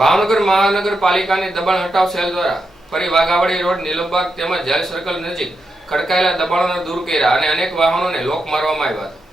ભાવનગર મહાનગરપાલિકાની દબાણ હટાવ સેલ દ્વારા ફરી વાઘાવાડી રોડ, નીલમબાગ તેમજ જેલ સર્કલ નજીક ખડકાયેલા દબાણોને દૂર કર્યા અને અનેક વાહનોને લોક મારવામાં આવ્યા હતા.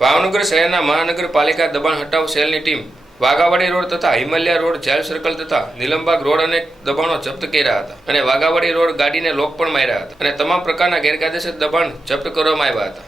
ભાવનગર શહેરના મહાનગરપાલિકા દબાણ હટાવ સેલની ટીમ વાઘાવાડી રોડ તથા હિમાલયા રોડ, જેલ સર્કલ તથા નીલમબાગ રોડ અને દબાણો જપ્ત કર્યા હતા અને વાઘાવાડી રોડ ગાડીને લોક પણ માર્યા હતા અને તમામ પ્રકારના ગેરકાયદેસર દબાણ જપ્ત કરવામાં આવ્યા હતા.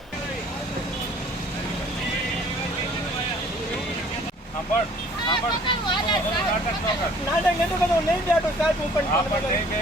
નાટક નતો કરતો નહીં બેઠો સાહેબ હું પણ હા ફોન પણ કર્યો.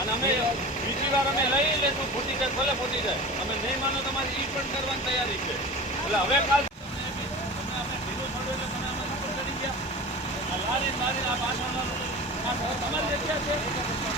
અને અમે બીજી વાર અમે લઈ લેશું ફૂટી જાય ભલે ફૂટી જાય અમે નહીં માનો તમારી ઈ પણ કરવાની તૈયારી છે એટલે હવે કાલ લારી ને આ પાછળ તમારી જગ્યા છે.